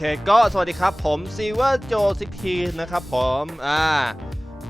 เคก็สวัสดีครับผมซีเวอร์โจซิทีนะครับผมอ่า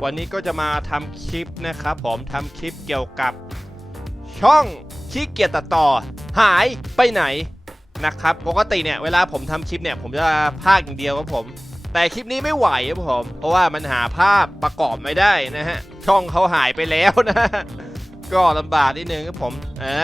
วันนี้ก็จะมาทำคลิปนะครับผมทำคลิปเกี่ยวกับ ช่องขี้เกียจตัดต่อ หายไปไหนนะครับปกติเนี่ยเวลาผมทำคลิปเนี่ยผมจะพากอย่างเดียวครับผม แต่คลิปนี้ไม่ไหวครับผม เพราะว่ามันหาภาพประกอบไม่ได้นะฮะช่องเขาหายไปแล้วนะก็ลำบากนิดนึงครับผมอ่า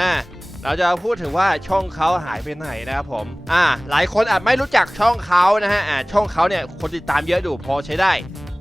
เราจะพูดถึงว่าช่องเขาหายไปไหนนะครับผม อ่า หลายคนอาจไม่รู้จักช่องเขานะฮะ อ่า ช่องเขาเนี่ยคนติดตามเยอะอยู่พอใช้ได้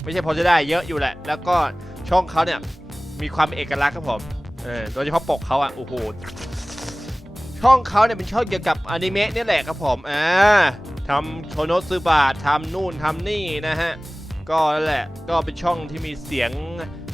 ไม่ใช่พอใช้ได้เยอะอยู่แหละ แล้วก็ช่องเขาเนี่ยมีความเอกลักษณ์ครับผม เออ โดยเฉพาะปกเขาอะ โอ้โห ช่องเขาเนี่ยเป็นช่องเกี่ยวกับอนิเมะนี่แหละครับผม อ่าทำโชโนซึบะทำนู่นทำนี่นะฮะ ก็นั่นแหละ ก็เป็นช่องที่มีเสียง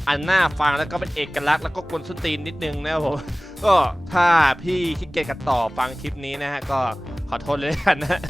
อันน่าฟังแล้วก็เป็นเอกลักษณ์แล้วก็กวนส้นตีนนิดนึงนะครับผมก็ถ้าพี่ขี้เกียจกันต่อฟังคลิปนี้นะฮะก็ขอโทษเลยกันนะ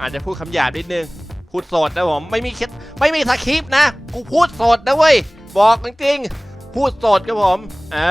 อาจจะพูดคำหยาบนิดนึงพูดสดนะผมไม่มีคิดไม่มีสคริปต์นะกูพูดสดนะเว้ยบอกจริงๆพูดสดครับผมอ่า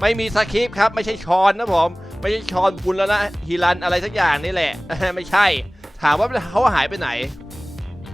ไม่มีสคริปต์ครับ ไม่ใช่ชอนนะผมไม่ใช่ชอนบุญแล้วนะฮิรันอะไรสักอย่างนี่แหละ ไม่ใช่ ถามว่าเขาหายไปไหน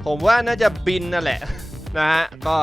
ผมว่าน่าจะบินนั่นแหละนะฮะก็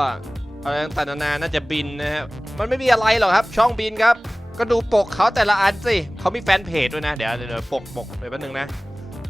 อะไรต่างๆนานาน่าจะบินนะฮะมันไม่มีอะไรหรอกครับ ช่องบินครับ ก็ดูปกเขาแต่ละอันสิเขามีแฟนเพจด้วยนะ เดี๋ยวเดี๋ยวปกปกเดี๋ยวแป๊บนึงนะ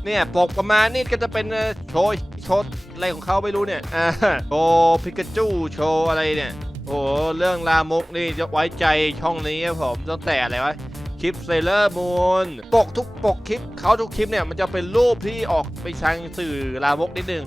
เนี่ยปกประมาณนี้ก็จะเป็นโชว์โชว์อะไรของเขาไม่รู้เนี่ยอ่าโชว์พิกาจูโชว์อะไรเนี่ยโอ้เรื่องลามกนี่จะไว้ใจช่องนี้ครับผมตั้งแต่อะไรวะคลิปเซเลอร์มูนปกทุกปกคลิปเขาทุกคลิปเนี่ยมันจะเป็นรูปที่ออกไปทางสื่อลามกนิดนึง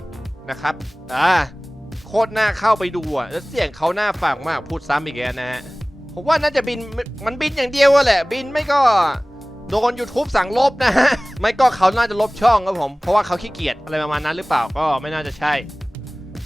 นะครับอ่า โคตรน่าเข้าไปดูอะแล้วเสียงเขาหน่าฟังมากพูดซ้ำอีกแล้วนะฮะผมว่าน่าจะบินมันบินอย่างเดียวแหละ บินไม่ก็โดน YouTube สั่งลบนะฮะ ไม่ก็เขาน่าจะลบช่องครับผม เพราะว่าเขาขี้เกียจอะไรประมาณนั้นหรือเปล่าก็ไม่น่าจะใช่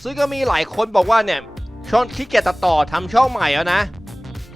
ซึ่งก็มีหลายคนบอกว่าเนี่ย ช่องขี้เกียจตัดต่อทำช่องใหม่แล้วนะ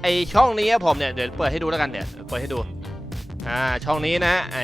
ไอช่องนี้ครับผมเนี่ยเดี๋ยวเปิดให้ดูแล้วกันเนี่ยเปิดให้ดูอ่าช่องนี้นะไอ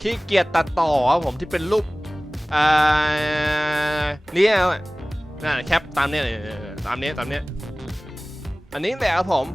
ขี้เกียจตัดต่อครับผมที่เป็นรูปอ่าเนี่ย น่าแคปตามเนี่ยเออตามเนี้ยตามเนี้ยอันนี้แหละครับผม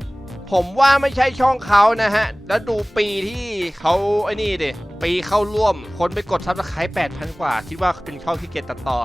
ผมว่าไม่ใช่ช่องเขานะฮะ แล้วดูปีที่เขาไอ้นี่ดิปีเข้าร่วม คนไปกดซับสไครต์8,000กว่า คิดว่าเป็นช่องขี้เกียจตัดต่อ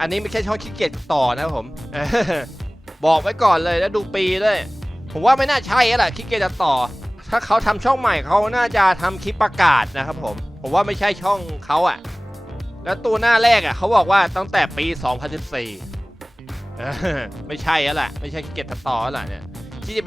อันนี้ไม่ใช่ช่องขี้เกียจต่อนะครับผม บอกไว้ก่อนเลยแล้วดูปีด้วยผมว่าไม่น่าใช่แหละขี้เกียจตัดต่อ ถ้าเขาทำช่องใหม่เขาน่าจะทำคลิปประกาศนะครับผม ผมว่าไม่ใช่ช่องเขาอะแล้วตัวหน้าแรกอะเขาบอกว่าตั้งแต่ปี 2014 ไม่ใช่แล้วแหละไม่ใช่เกียจตัดต่อแล้วล่ะเนี่ย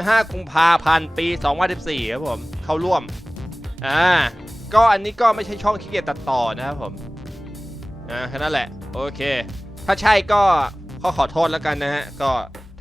25กุมภาพันธ์ปี 2014ครับผมเข้าร่วมอ่าก็อันนี้ก็ไม่ใช่ช่องขี้เกียจตัดต่อนะครับผมอ่าแค่นั้นแหละโอเค ถ้าใช่ก็ขอขอโทษแล้วกันนะฮะก็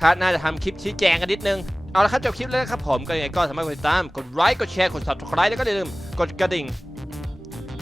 ถ้าน่าจะทำคลิปชี้แจงกันนิดนึงเอาละครับจบคลิปแล้วนะครับผมก็ยังไงก็สามารถกดติดตามกดไลค์กดแชร์กด subscribe แล้วก็อย่าลืมกดกระดิ่ง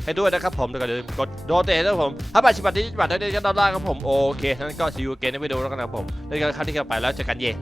ให้ด้วยนะครับผมแล้วก็อย่าลืมกดโดเตทนะครับผมถ้าบัตรชิบัตรที่บัตรได้ได้ก็ดอลลางครับผมโอเคนั้นก็ซีอูเกนในวิดีโอแล้วกันนะครับผมแล้วกันครับที่เข้าไปแล้วเจอกันเย่